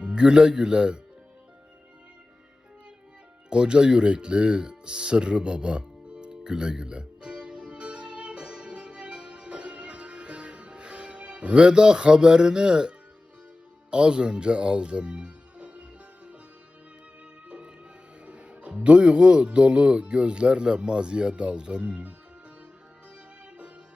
Güle güle. Koca yürekli sırrı baba. Güle güle. Veda haberini az önce aldım. Duygu dolu gözlerle maziye daldım.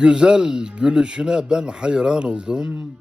Güzel gülüşüne ben hayran oldum.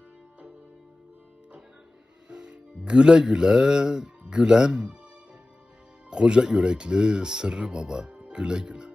Güle güle gülen koca yürekli sırrı baba güle güle.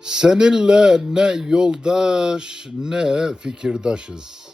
Seninle ne yoldaş ne fikirdaşız.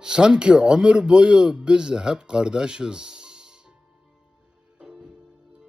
Sanki ömür boyu biz hep kardeşiz.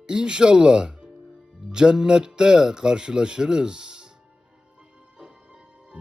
İnşallah cennette karşılaşırız.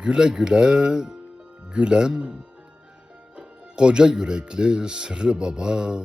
Güle güle gülen koca yürekli sırrı baba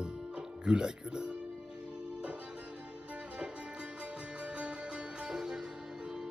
güle güle.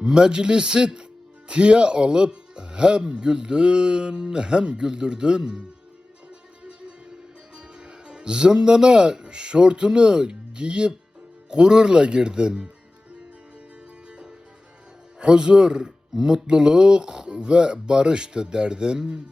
Meclisi tiye alıp hem güldün hem güldürdün. Zindana şortunu giyip gururla girdin. Huzur, mutluluk ve barıştı derdin.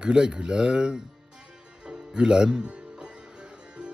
Güle güle, gülen,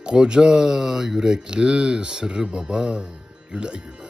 koca yürekli sırrı baba güle güle.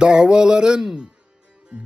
Davaların,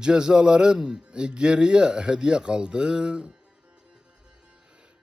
cezaların geriye hediye kaldı.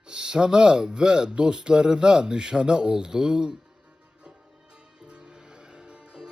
Sana ve dostlarına nişane oldu.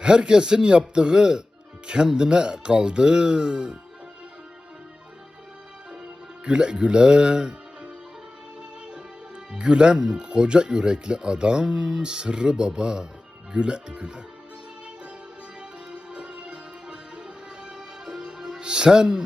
Herkesin yaptığı kendine kaldı. Güle güle, gülen koca yürekli adam sırrı baba güle güle. Sen,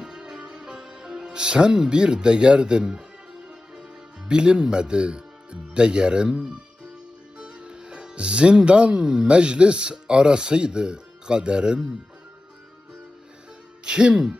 sen bir değerdin, bilinmedi değerin. Zindan meclis arasıydı kaderin. Kim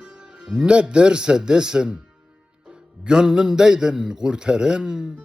ne derse desin, gönlündeydin kurtarın.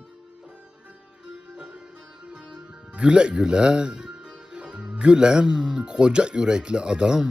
Güle güle, gülen koca yürekli adam.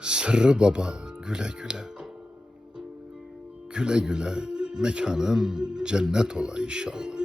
Sırrı baba güle güle. Güle güle mekanın cennet ola inşallah.